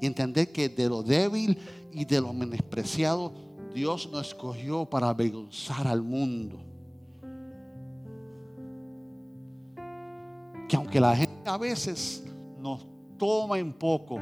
y entender que de lo débil y de lo menospreciado Dios nos escogió para avergonzar al mundo. Que aunque la gente a veces nos toma en poco,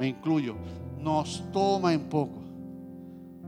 me incluyo, nos toma en poco.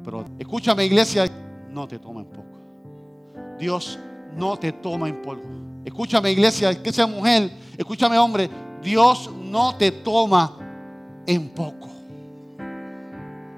Pero escúchame iglesia, no te toma en poco. Dios no te toma en poco. Escúchame iglesia, que sea mujer, escúchame hombre, Dios no te toma en poco.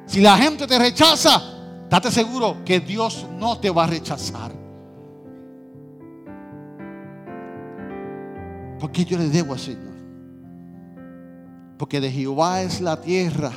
Si la gente te rechaza, date seguro que Dios no te va a rechazar. Porque yo le debo al Señor. Porque de Jehová es la tierra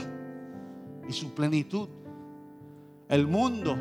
y su plenitud, el mundo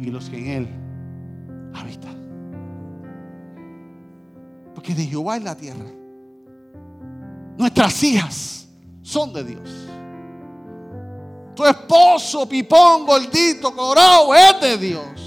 y los que en él habitan. Porque de Jehová es la tierra. Nuestras hijas son de Dios. Tu esposo, pipón, gordito, colorado, es de Dios.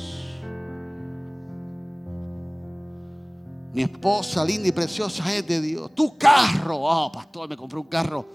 Mi esposa linda y preciosa es de Dios. Tu carro, oh pastor, me compré un carro,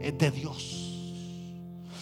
es de Dios.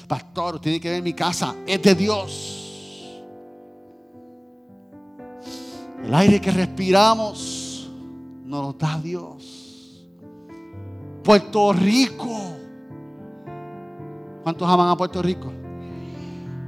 Pastor, tiene que ver mi casa, es de Dios. El aire que respiramos nos lo da Dios. Puerto Rico ¿Cuántos aman a Puerto Rico?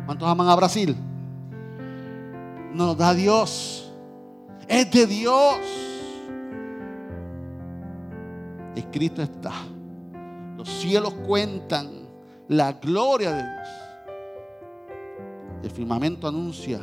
¿Cuántos aman a Brasil? Nos da Dios. Es de Dios. Escrito está. Los cielos cuentan la gloria de Dios. El firmamento anuncia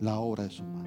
la obra de su mano.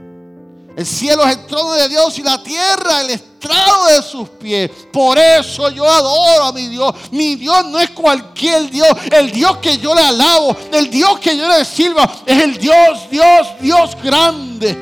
El cielo es el trono de Dios y la tierra el estrado de sus pies. Por eso yo adoro a mi Dios. Mi Dios no es cualquier Dios. El Dios que yo le alabo, el Dios que yo le sirva, es el Dios, Dios, Dios grande.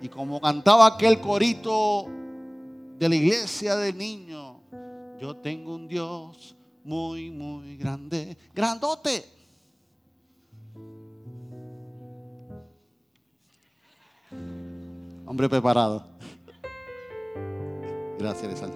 Y como cantaba aquel corito de la iglesia de niños, yo tengo un Dios muy, muy grande, grandote. Hombre preparado. Gracias, Salud.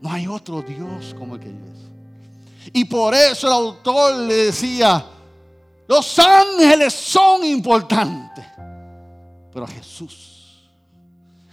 No hay otro Dios como el que yo es. Y por eso el autor le decía, los ángeles son importantes, pero Jesús.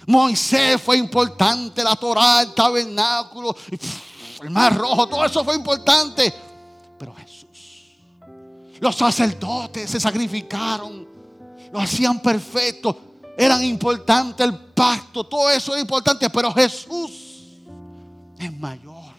Moisés fue importante, la Torah, el tabernáculo, el mar rojo, todo eso fue importante, pero Jesús. Los sacerdotes se sacrificaron, lo hacían perfecto eran importantes, el pacto, todo eso era importante, pero Jesús es mayor.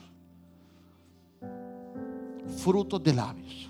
Frutos de labios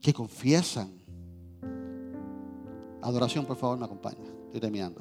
que confiesan. Adoración, por favor, me acompaña. Estoy terminando.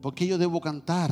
¿Por qué yo debo cantar?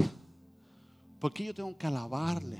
¿Por qué yo tengo que alabarle?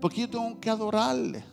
¿Por qué yo tengo que adorarle?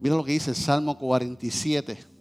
Mira lo que dice Salmo 47.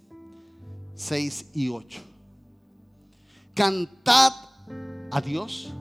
6 y 8. Cantad a Dios,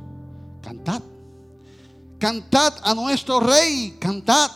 cantad. Cantad a nuestro rey, cantad.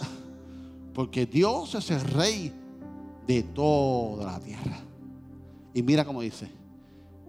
Porque Dios es el rey de toda la tierra. Y mira cómo dice,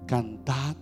cantad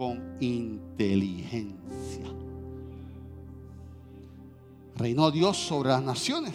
con inteligencia. Reinó Dios sobre las naciones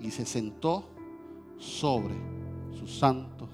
y se sentó sobre su santo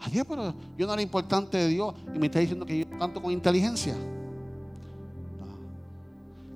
Adiós, pero yo no era importante de Dios y me está diciendo que yo canto con inteligencia.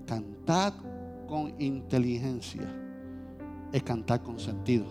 Cantar con inteligencia es cantar con sentido.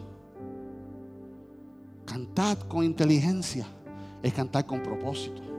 Cantar con inteligencia es cantar con propósito.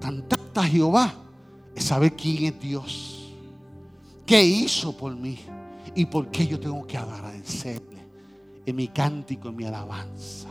Cantar a Jehová es saber quién es Dios, qué hizo por mí y por qué yo tengo que agradecerle en mi cántico, en mi alabanza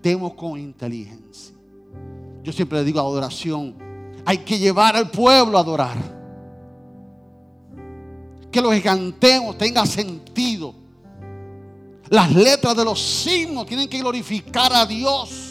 cantemos con inteligencia. Yo siempre le digo adoración, hay que llevar al pueblo a adorar. Que lo que cantemos tenga sentido. Las letras de los himnos tienen que glorificar a Dios.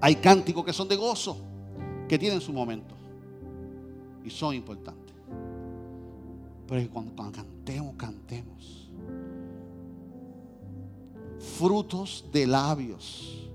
Hay cánticos que son de gozo, que tienen su momento y son importantes. Pero cuando cantemos, cantemos frutos de labios.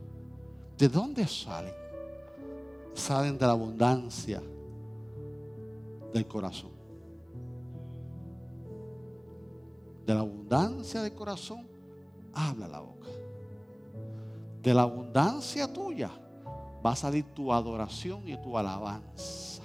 ¿De dónde salen? Salen de la abundancia del corazón. De la abundancia del corazón habla la boca. De la abundancia tuya va a salir tu adoración y tu alabanza.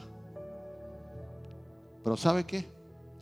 Pero ¿sabe qué?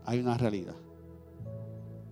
Hay una realidad.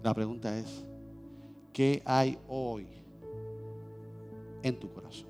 La pregunta es, ¿Qué hay hoy en tu corazón?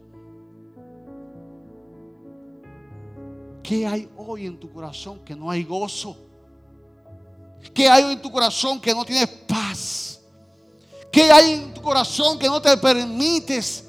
¿Qué hay hoy en tu corazón que no hay gozo? ¿Qué hay hoy en tu corazón que no tienes paz? ¿Qué hay en tu corazón que no te permites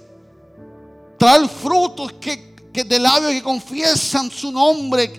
traer frutos que, que de labios que confiesan su nombre?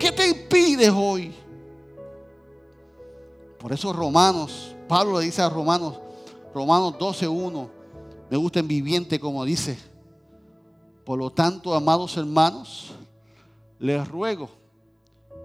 ¿Qué te impide hoy? Por eso Romanos, Pablo le dice a Romanos, Romanos 12.1. Me gusta en viviente como dice. Por lo tanto, amados hermanos, les ruego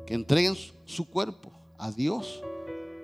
que entreguen su cuerpo a Dios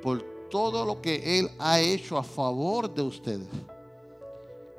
por todo lo que Él ha hecho a favor de ustedes.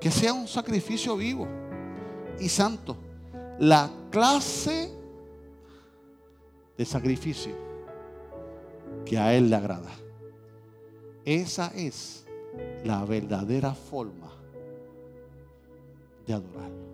Que sea un sacrificio vivo y santo. La clase de sacrificio que a Él le agrada. Esa es la verdadera forma de adorarlo.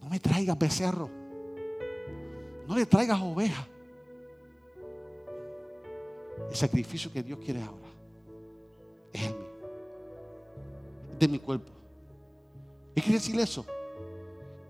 No me traigas becerro. No le traigas oveja. El sacrificio que Dios quiere ahora es el mío. de mi cuerpo. ¿Qué quiere decir eso?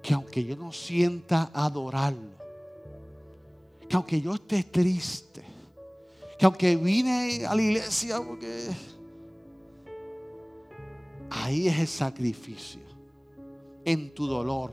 Que aunque yo no sienta adorarlo, que aunque yo esté triste, que aunque vine a la iglesia porque ahí es el sacrificio, en tu dolor.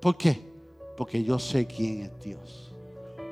¿Por qué? Porque yo sé quién es Dios.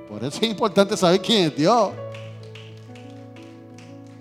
Por eso es importante saber quién es Dios.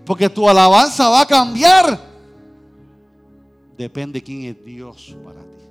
Porque tu alabanza va a cambiar. Depende de quién es Dios para ti.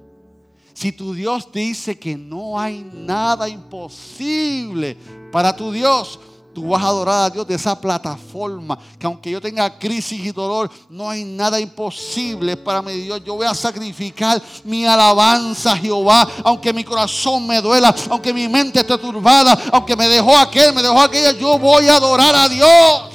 Si tu Dios dice que no hay nada imposible para tu Dios, tú vas a adorar a Dios de esa plataforma. Que aunque yo tenga crisis y dolor, no hay nada imposible para mi Dios. Yo voy a sacrificar mi alabanza a Jehová. Aunque mi corazón me duela, aunque mi mente esté turbada, aunque me dejó aquel, me dejó aquella, yo voy a adorar a Dios.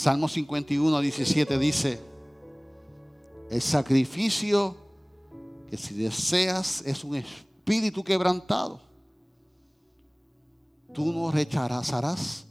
Salmo 51, 17 dice, el sacrificio que si deseas es un espíritu quebrantado. Tú no rechazarás,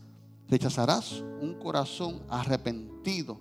rechazarás un corazón arrepentido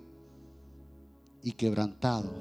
y quebrantado,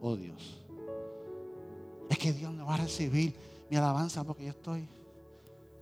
oh Dios. Es que Dios no va a recibir mi alabanza porque yo estoy,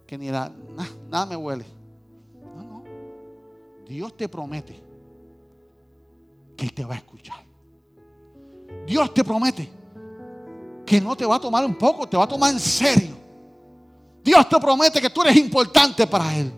que ni nada, nada me huele. No, no. Dios te promete Él te va a escuchar. Dios te promete que no te va a tomar un poco, te va a tomar en serio. Dios te promete que tú eres importante para Él.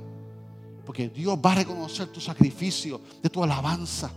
Porque Dios va a reconocer tu sacrificio, de tu alabanza.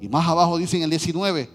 Y más abajo dice en el 19,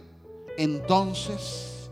entonces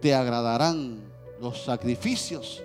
te agradarán los sacrificios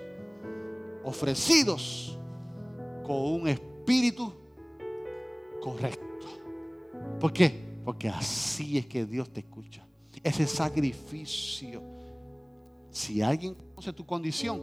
ofrecidos con un espíritu correcto. ¿Por qué? Porque así es que Dios te escucha. Ese sacrificio. Si alguien conoce tu condición,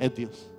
es Dios.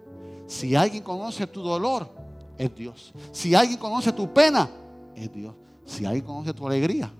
Si alguien conoce tu dolor, es Dios. Si alguien conoce tu pena, es Dios. Si alguien conoce tu alegría,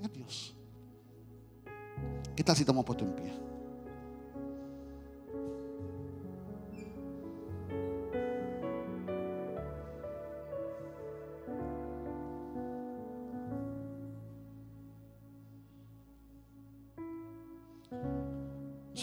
es Dios. ¿Qué tal si estamos puestos en pie?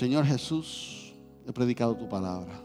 Señor Jesús, he predicado tu palabra.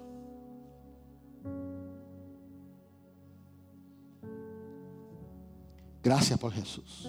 Gracias por Jesús.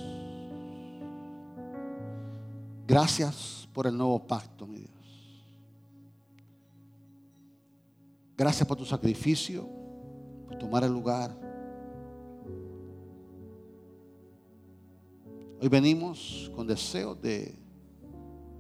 Gracias por el nuevo pacto, mi Dios. Gracias por tu sacrificio, por tomar el lugar. Hoy venimos con deseos de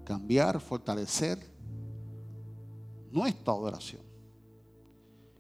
cambiar, fortalecer nuestra adoración.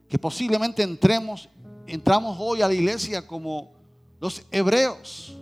Que posiblemente entremos, entramos hoy a la iglesia como los hebreos,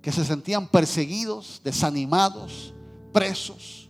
que se sentían perseguidos, desanimados, presos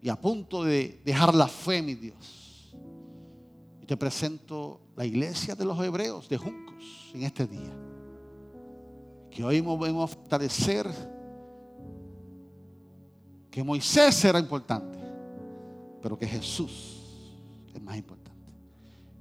y a punto de dejar la fe, mi Dios. Y te presento la iglesia de los hebreos de Juncos en este día. Que hoy vamos a fortalecer que Moisés será importante pero que Jesús es más importante.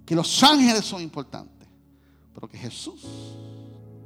Que los ángeles son importantes, pero que Jesús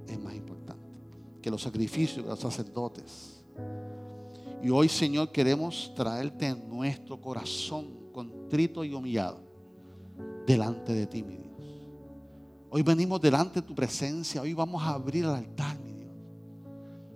es más importante. Que los sacrificios de los sacerdotes. Y hoy, Señor, queremos traerte nuestro corazón contrito y humillado delante de ti, mi Dios. Hoy venimos delante de tu presencia. Hoy vamos a abrir el altar, mi Dios.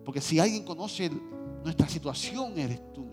Porque si alguien conoce nuestra situación, eres tú,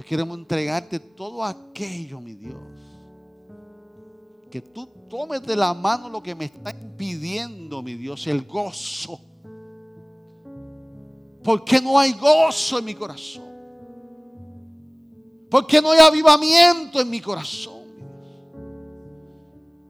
Hoy queremos entregarte todo aquello, mi Dios. Que tú tomes de la mano lo que me está impidiendo, mi Dios, el gozo. Porque no hay gozo en mi corazón. Porque no hay avivamiento en mi corazón, Dios.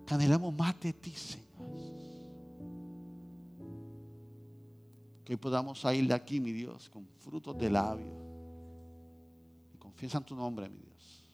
Anhelamos más de ti, Señor. Que podamos salir de aquí, mi Dios, con frutos de labios Piensa en tu nombre, mi Dios.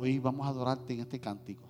Hoy vamos a adorarte en este cántico.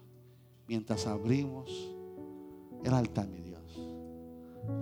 Mientras abrimos el altar, mi Dios.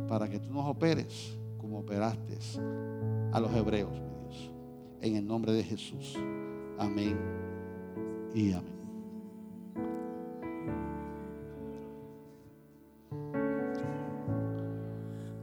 Para que tú nos operes como operaste a los hebreos, mi Dios. En el nombre de Jesús. Amén y amén.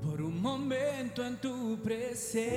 Por un momento en tu presencia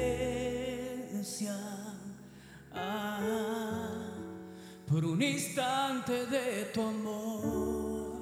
por un instante de tu amor,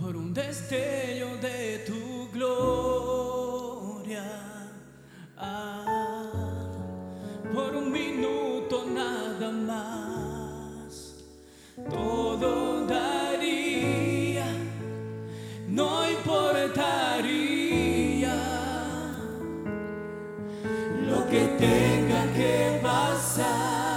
por un destello de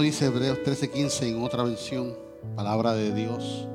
dice Hebreos 13:15 en otra versión, palabra de Dios.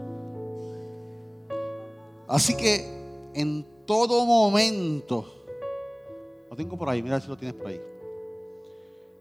Así que en todo momento, lo tengo por ahí, mira si lo tienes por ahí.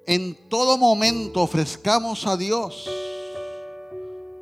En todo momento ofrezcamos a Dios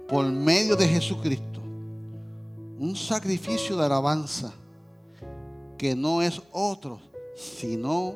por medio de Jesucristo un sacrificio de alabanza que no es otro sino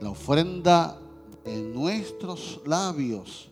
la ofrenda de nuestros labios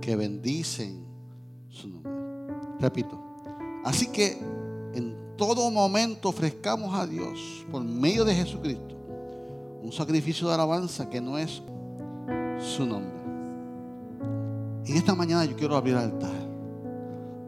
que bendicen su nombre. Repito, así que en todo momento ofrezcamos a Dios por medio de Jesucristo un sacrificio de alabanza que no es su nombre. En esta mañana yo quiero abrir el altar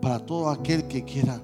para todo aquel que quiera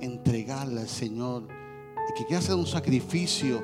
entregarle al Señor y que quiera hacer un sacrificio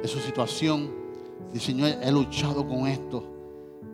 de su situación. Y Señor, he luchado con esto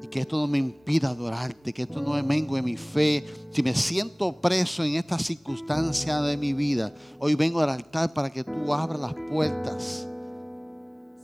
y que esto no me impida adorarte, que esto no me mengue mi fe. Si me siento preso en esta circunstancia de mi vida, hoy vengo al altar para que tú abras las puertas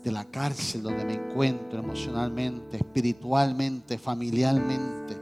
de la cárcel donde me encuentro emocionalmente, espiritualmente, familiarmente.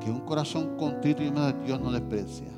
Que un corazón contrito y humilde de Dios no desprecia.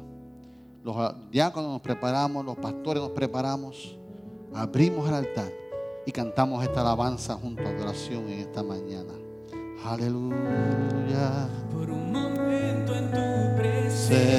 Los diáconos nos preparamos, los pastores nos preparamos, abrimos el altar y cantamos esta alabanza junto a adoración en esta mañana. Aleluya. Por un momento en tu presencia,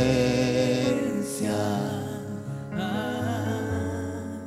ah,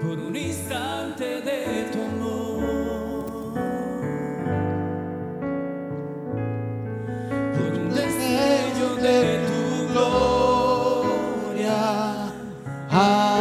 por un instante de tu amor, por un destello de tu gloria, Ah,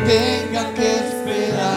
lo que tenga que esperar.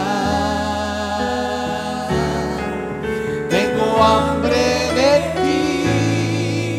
Tengo hambre de ti.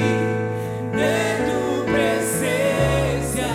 de tu presencia,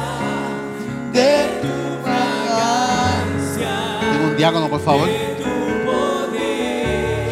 de tu fragancia, Tengo un diácono, por favor. de tu poder.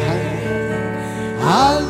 Al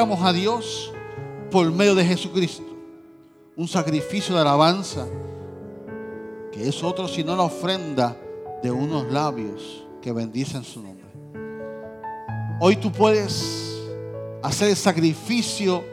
a Dios por medio de Jesucristo un sacrificio de alabanza que es otro sino la ofrenda de unos labios que bendicen su nombre. Hoy tú puedes hacer el sacrificio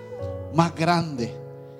más grande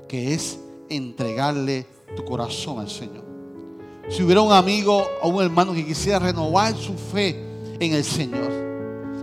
que es entregarle tu corazón al Señor. Si hubiera un amigo o un hermano que quisiera renovar su fe en el Señor,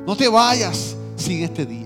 no te vayas sin este día.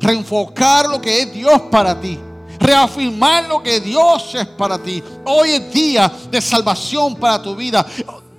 Reenfocar lo que es Dios para ti. Reafirmar lo que Dios es para ti. Hoy es día de salvación para tu vida.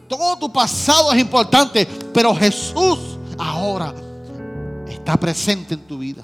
Todo tu pasado es importante, pero Jesús ahora está presente en tu vida.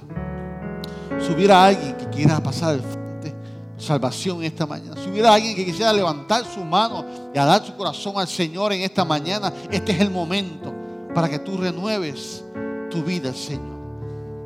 Si hubiera alguien que quiera pasar el frente, salvación esta mañana. Si hubiera alguien que quisiera levantar su mano y a dar su corazón al Señor en esta mañana, este es el momento para que tú renueves tu vida Señor.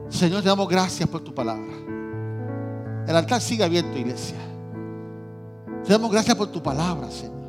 Señor, te damos gracias por tu palabra. El altar sigue abierto, iglesia. Te damos gracias por tu palabra, Señor.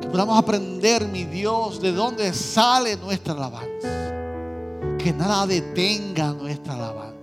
Que podamos aprender, mi Dios, de dónde sale nuestra alabanza. Que nada detenga nuestra alabanza.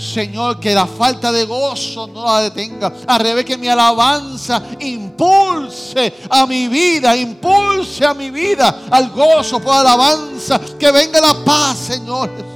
Señor, que la falta de gozo no la detenga. Al revés, que mi alabanza impulse a mi vida, impulse a mi vida al gozo por alabanza. Que venga la paz, Señor Jesús.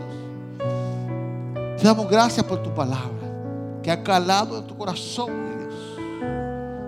Te damos gracias por tu palabra, que ha calado en tu corazón, Dios.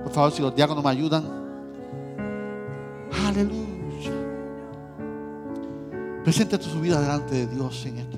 Por favor, si los diáconos me ayudan. Aleluya. Presente tu vida delante de Dios en este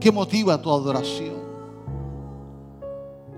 ¿Qué motiva tu adoración?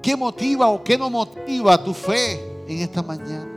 ¿Qué motiva o qué no motiva tu fe en esta mañana?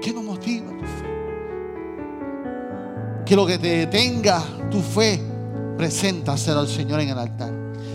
¿Qué no motiva tu fe? Que lo que te detenga tu fe, preséntaselo al Señor en el altar.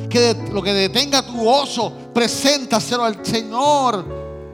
Que lo que detenga tu gozo, preséntaselo al Señor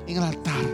en el altar.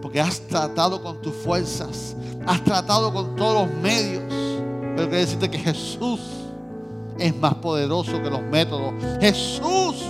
Porque has tratado con tus fuerzas, has tratado con todos los medios. Pero quiero decirte que Jesús es más poderoso que los métodos. Jesús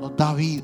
nos da vida.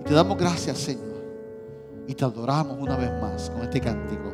Y te damos gracias, Señor. Y te adoramos una vez más con este cántico.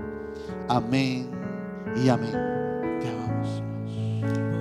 Amén y amén. Te amamos, Dios.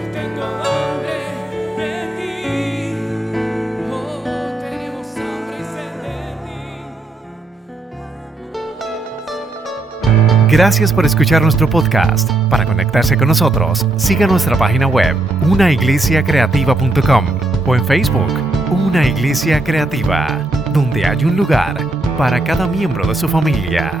Gracias por escuchar nuestro podcast. Para conectarse con nosotros, siga nuestra página web, unaiglesiacreativa.com o en Facebook, Una Iglesia Creativa, donde hay un lugar para cada miembro de su familia.